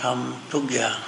ทำทุกอย่าง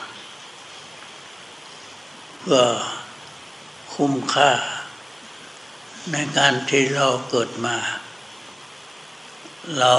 เพื่อคุ้มค่า ในการที่เราเกิดมา เรา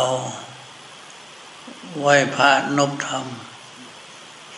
ไหว้พระนบธรรม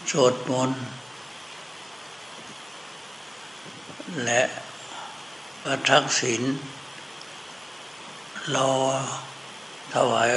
สวดมนต์และประทักษิณเราถวาย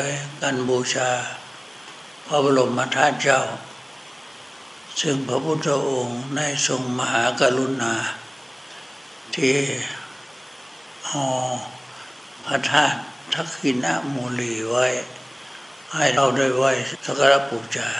กันบูชา พระบรมธาตุเจ้า ซึ่งพระพุทธองค์ได้ทรงมหากรุณา ที่ห่อพระธาตุทักษิณมูลีไว้ ให้เราได้ไหว้สักการะบูชา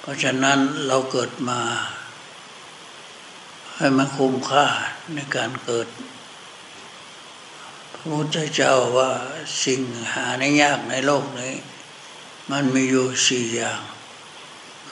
เพราะฉะนั้นเราเกิดมา ให้มันคุ้มค่าในการเกิดพระพุทธเจ้าว่าสิ่งหาในยากในโลกนี้ มันมีอยู่สี่อย่าง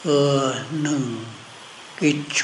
คือหนึ่งกิจโฉ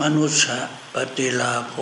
มนุษย์ปฏิลาโภ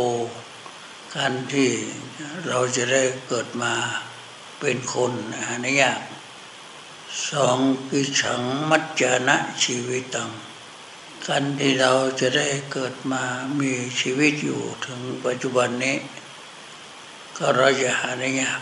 การที่เราจะได้เกิดมาเป็นคนหาในยากสองกิฉังมัจจานะชีวิตตังการที่เราจะได้เกิดมามีชีวิตอยู่ถึงปัจจุบันนี้ ก็เราจะหาได้ยาก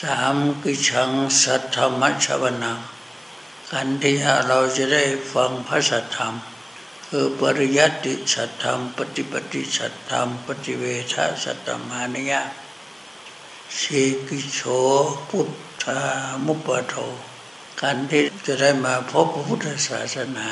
สามกิชังสัทธรรมชวนาการที่เราจะได้ฟังพระสัทธรรม คือปริยัติสัทธรรม ปฏิปฏิสัทธรรม ปฏิเวทสัทธรรมานิยาสีกิโชพุทธามุปโทการที่จะได้มาพบพระพุทธศาสนา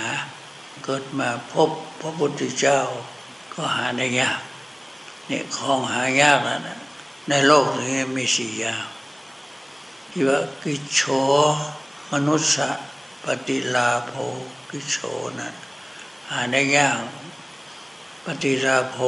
เกิดมาพบพระพุทธเจ้าก็หาได้ยากนี่ของหายากแล้วนะในโลกนี้มีสี่อย่าง ที่ว่ากิโช มนุษย์ปฏิลาโภกิโชนะหาได้ยากปฏิลาโภ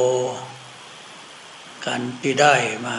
การที่ได้มา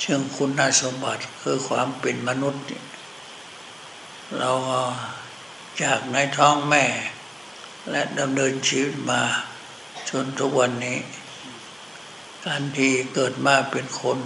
เชิงคุณสมบัติคือความเป็นมนุษย์ เราจากในท้องแม่ และดำเนินชีวิตมาจนทุกวันนี้ การที่เกิดมาเป็นคน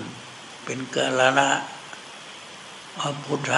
เป็นกาลละ พระพุทธ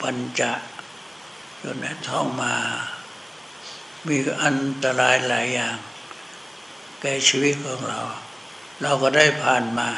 ปัญจะจนในท้องมา มีอันตรายหลายอย่าง แก่ชีวิตของเรา เราก็ได้ผ่านมา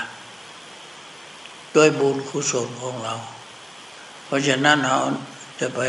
ด้วยบุญกุศลของเรา เพราะฉะนั้นเราจะไป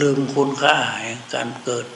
ลืมคุณค่าแห่งการเกิด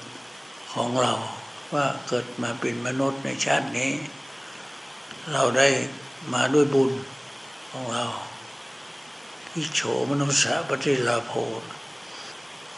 ของเรา ว่าเกิดมาเป็นมนุษย์ในชาตินี้ เราได้มาด้วยบุญของเรา ที่โฉมนุษย์ปฏิลาโพ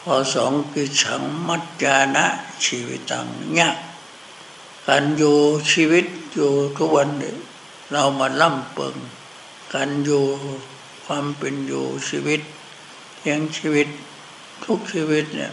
ข้อสองกิฉังมัจจานะชีวิตตังเนี่ยการอยู่ชีวิตอยู่ทุกวันเรามาล่ำเปิงการอยู่ความเป็นอยู่ชีวิตยังชีวิตทุกชีวิตเนี่ย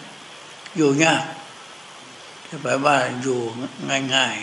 อยู่ยากจะแปลว่าอยู่ง่าย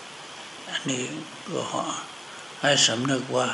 ๆ อันนี้ก็ให้สำนึกว่า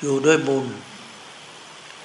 อยู่ด้วยบุญ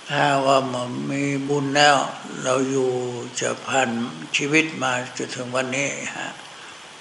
ถ้าว่ามันมีบุญแล้ว เราอยู่จะผ่านชีวิตมาจนถึงวันนี้ฮะ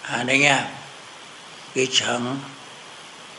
หาได้ยากกิฉัง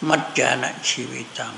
มัจจานะชีวิตตัง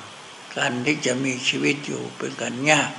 การที่จะมีชีวิตอยู่เป็นการยาก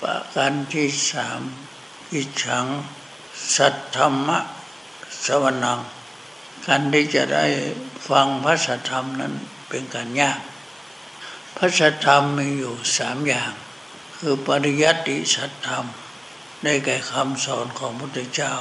ประการที่สามกิฉังสัทธรรมะสวนังการที่จะได้ฟังพระสัทธรรมนั้นเป็นการยาก พระสัทธรรมมีอยู่สามอย่าง คือปริยัติสัทธรรม ได้แก่คำสอนของพระพุทธเจ้า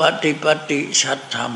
ปฏิปฏิสัทธรรม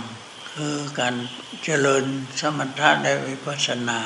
คือการเจริญสมถะได้วิปัสสนา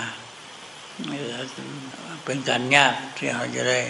เป็นการยากที่เราจะได้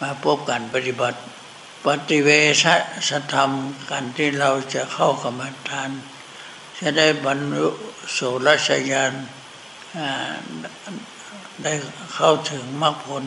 มาพบกันปฏิบัติ ปฏิเวสธรรมการที่เราจะเข้ากรรมฐาน จะได้บรรลุโสรชยานได้เข้าถึงมรรคผล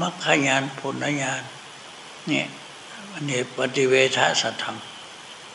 มรรคญาณผลญาณเนี่ยอันนี้ปฏิเวทสัตธรรม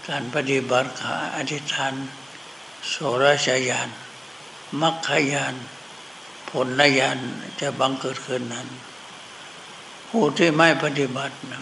การปฏิบัติขาอธิษฐานโสรชยานมรรคญาณผลญาณจะบังเกิดขึ้นนั้น ผู้ที่ไม่ปฏิบัตินะ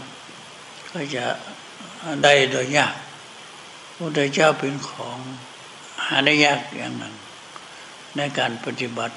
ก็จะได้โดยยากพระเจ้าเป็นของหาได้ยากอย่างนั้นในการปฏิบัติ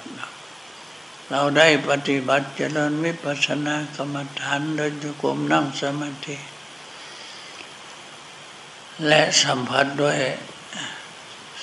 เราได้ปฏิบัติเจริญวิปัสสนากรรมฐานเดินจุกรมนั่งสมาธิ และสัมผัสด้วย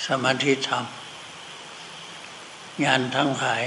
สมาธิธรรม งานทั้งหลาย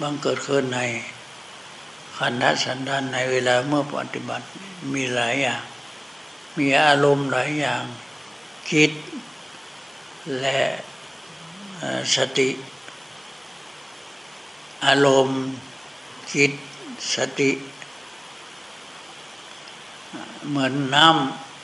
บังเกิดขึ้นในขันธสันดานในเวลาเมื่อปฏิบัติมีหลายอย่าง มีอารมณ์หลายอย่าง คิดและสติ อารมณ์คิดสติ เหมือนน้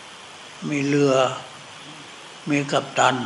ำมีเรือ มีกัปตัน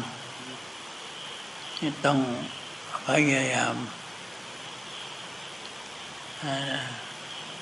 ต้องพยายาม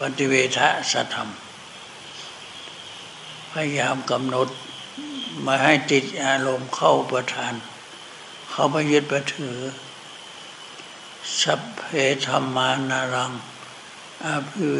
ปฏิเวทะสธรรม พยายามกำหนดมาให้ติดอารมณ์เข้าประทาน เขาไปยึดไปถือ สัพเพธรรมานารังอภิเว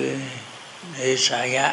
เนสายะ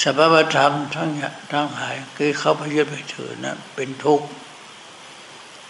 สัพพธรรมทั้งทั้งหายคือเขาไปยึดไปถือนะเป็นทุกข์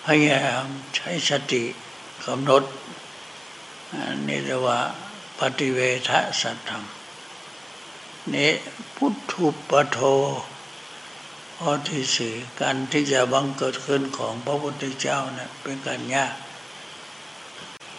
พยายามใช้สติกำหนดนี่เรียกว่าปฏิเวทสัตธรรมนี่พุทธุปโทข้อที่สี่การที่จะบังเกิดขึ้นของพระพุทธเจ้าเนะี่ยเป็นการยาก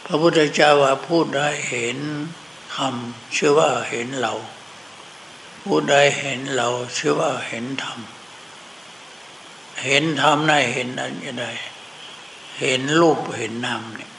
ระพุทธเจ้าว่าพูดได้เห็นธรรมเชื่อว่าเห็นเรา พูดได้เห็นเราเชื่อว่าเห็นธรรมเห็นธรรมได้เห็นอะไรเห็นรูปเห็นนามเนี่ย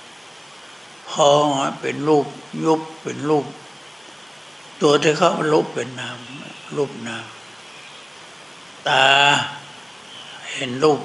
พอเป็นรูปยุบเป็นรูป ตัวที่เขารูปเป็นนามรูปนามตาเห็นรูป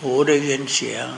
หูได้ยินเสียง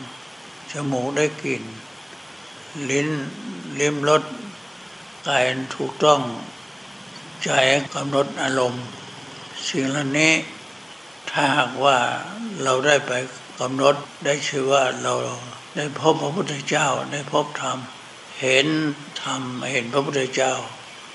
จมูกได้กลิ่น ลิ้นลิ้มรสกายถูกต้อง ใจกำหนดอารมณ์ สิ่งเหล่านี้ถ้าหากว่าเราได้ไปกำหนดได้ชื่อว่าเราได้พบพระพุทธเจ้าได้พบธรรม เห็นธรรมเห็นพระพุทธเจ้า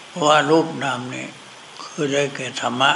เพราะว่ารูปนามนี่คือได้แก่ธรรมะ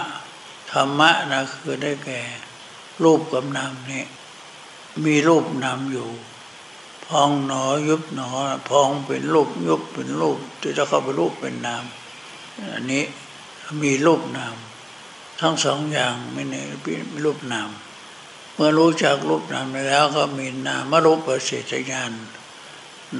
ธรรมะนะคือได้แก่รูปกับนามนี่มีรูปนามอยู่ พองหนอยุบหนอ พองเป็นรูปยุบเป็นรูปที่จะเข้าไปรูปเป็นนามอันนี้มีรูปนาม ทั้งสองอย่างไม่ในรูปนาม เมื่อรู้จักรูปนามแล้วก็มีนามรูปเศษญาณ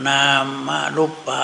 นามารูปะ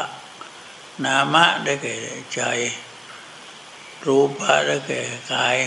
นามะได้แก่ใจรูปะได้แก่กาย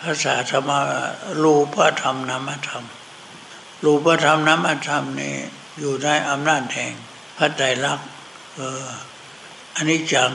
ภาษาธรรมรูปธรรมนามธรรม รูปธรรมนามธรรมนี่อยู่ในอำนาจแห่งพระไตรลักษณ์เอออันนี้จัง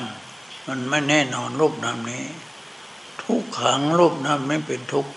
มันไม่แน่นอนรูปนามนี้ ทุกขังรูปนามไม่เป็นทุก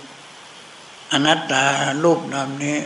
อนัตตารูปนามนี้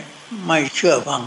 ไม่เชื่อฟัง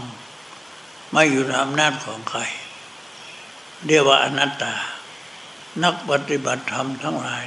ไม่อยู่ในอำนาจของใครเรียกว่าอนัตตา นักปฏิบัติธรรมทั้งหลาย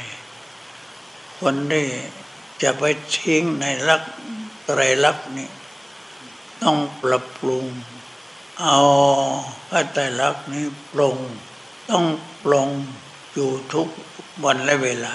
คนที่จะไปทิ้งในรักไตรลักษณ์นี้ ต้องปรับปรุง เอาพระไตรลักษณ์นี้ปรงต้องปรงอยู่ทุกวันและเวลา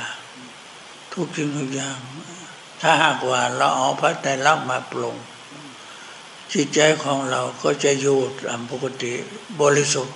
ทุกสิ่งทุกอย่าง ถ้าหากว่าเราเอาพระไตรลักษณ์มาปรุงจิตใจของเราก็จะอยู่ตามปกติบริสุทธิ์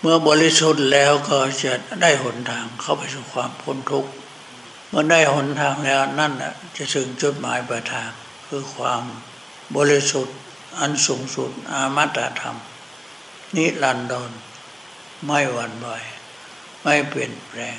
เมื่อบริสุทธิ์แล้วก็จะได้หนทางเข้าไปสู่ความพ้นทุกข์เมื่อได้หนทางแล้วนั่นจะถึงจุดหมายปลายทางคือความ บริสุทธิ์อันสูงสุดอามาตธรรม นิรันดรไม่หวั่นไหวไม่เปลี่ยนแปลง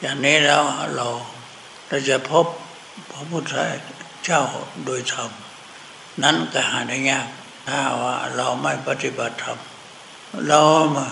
อย่างนี้แล้วเราเราจะพบพระพุทธเจ้าโดยธรรม นั้นก็หาได้ยากถ้าว่าเราไม่ปฏิบัติธรรมเรามา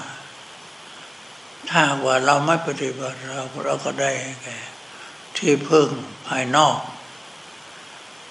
ถ้าว่าเราไม่ปฏิบัติเราเราก็ได้แก่ที่พึ่งภายนอก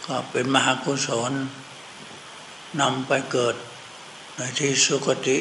ก็เป็นมหากุศลนำไปเกิดในที่สุคติ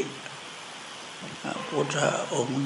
พุทธองค์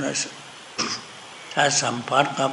ถ้าสัมผัสกับ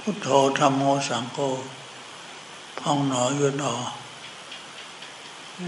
พุทโธธรรมโมสังโฆพองหนอยุนอ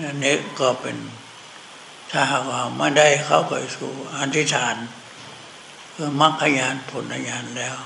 อันนี้ก็เป็นถ้าหากว่าไม่ได้เข้าไปสู่อธิษฐานคือมรรคญาณผลญาณแล้ว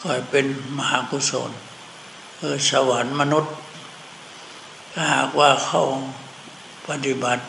ก็เป็นมหากุศล คือสวรรค์มนุษย์ ถ้าหากว่าเขาปฏิบัติ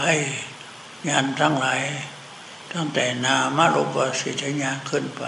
ให้ญาณทั้งหลายตั้งแต่นามารุปสิทธญาขึ้นไป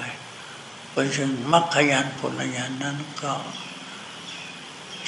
ไปถึงมรรคยานผลญาณนั้นก็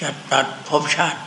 จะตัดภพชาติ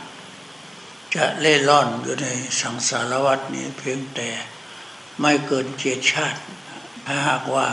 จะเล่ร่อนอยู่ในสังสารวัฏนี้เพียงแต่ไม่เกินเจ็ดชาติ ถ้าหากว่า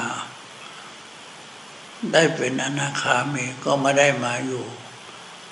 ได้เป็นอนาคามีก็ไม่ได้มาอยู่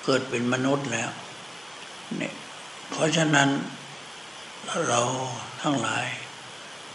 เกิดเป็นมนุษย์แล้วเนี่ยเพราะฉะนั้นเราทั้งหลาย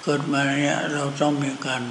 เกิดมาเนี่ยเราต้องมีการ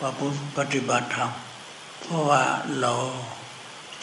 ประพฤติปฏิบัติธรรมเพราะว่าเรา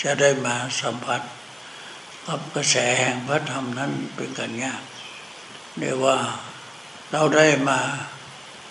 จะได้มาสัมผัสกับกระแสแห่งพระธรรมนั้นเป็นกันยากเรียกว่าเราได้มา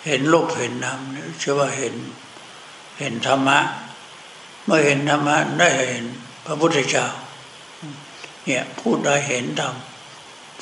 เห็นโลกเห็นนามชื่อว่าเห็นเห็นธรรมะ เมื่อเห็นธรรมะได้เห็นพระพุทธเจ้า เนี่ยพูดได้เห็นธรรม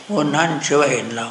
พูดนั้นเชื่อเห็นเรา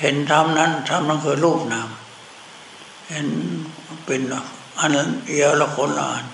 เห็นธรรมนั้นธรรมนั้นคือรูปนามเห็นเป็นอันเอียวละคนละอัน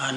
อัน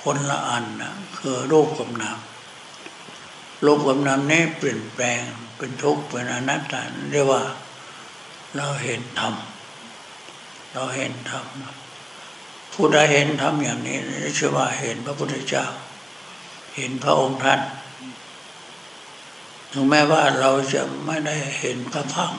คนละอันนะคือรูปกับนามรูปกับนามนี้เปลี่ยนแปลงเป็นทุกข์เป็นอนัตตาเรียกว่าเราเห็นธรรมเราเห็นธรรม ผู้ใดเห็นธรรมอย่างนี้ชื่อว่าเห็นพระพุทธเจ้า เห็นพระองค์ท่านถึงแม้ว่าเราจะไม่ได้เห็นพระพัก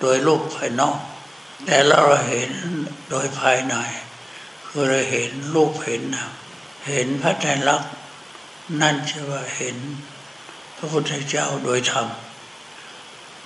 โดยรูปภายนอก แต่เราเห็นโดยภายในคือเราเห็นรูปเห็นนามเห็นพระไตรลักษณ์นั่นชื่อว่าเห็นพระพุทธเจ้าโดยธรรม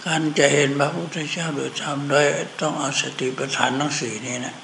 การจะเห็นพระพุทธเจ้าโดยธรรมโดยต้องเอาสติปัฏฐานทั้งสี่นี้นะ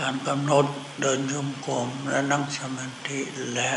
การกำหนดเดินชมกรมและนั่งสมาธิและ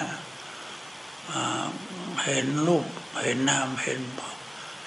เห็นรูปเห็นนามเห็น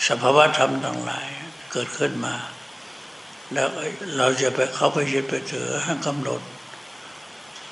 สภาวะธรรมต่างหลายเกิดขึ้นมา แล้วเราจะไปเข้าไปยึดไปถือให้กำหนด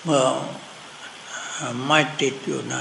เมื่อไม่ติดอยู่ใน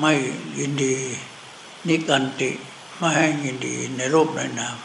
ไม่ยินดีนิกันติไม่ให้ยินดีในรูปในนาม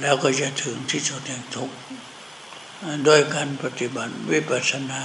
แล้วก็จะถึงที่สุดแห่งทุกข์ โดยการปฏิบัติวิปัสสนา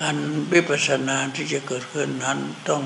การวิปัสสนาที่จะเกิดขึ้นนั้นต้อง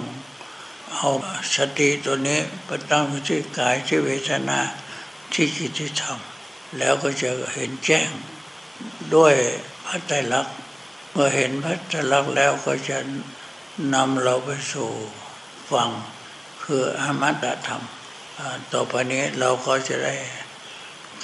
เอาสติตัวนี้ไปตั้งที่กายที่เวทนาที่จิตที่ธรรมแล้วก็จะเห็นแจ้งด้วยพระไตรลักษณ์เมื่อเห็นพระไตรลักษณ์แล้วก็จะนำเราไปสู่ฟังคืออมตะธรรม ต่อไปนี้เราก็จะได้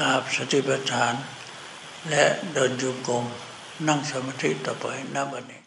กราบสติปัฏฐาน และเดินจุกรมนั่งสมาธิต่อไปนับวันนี้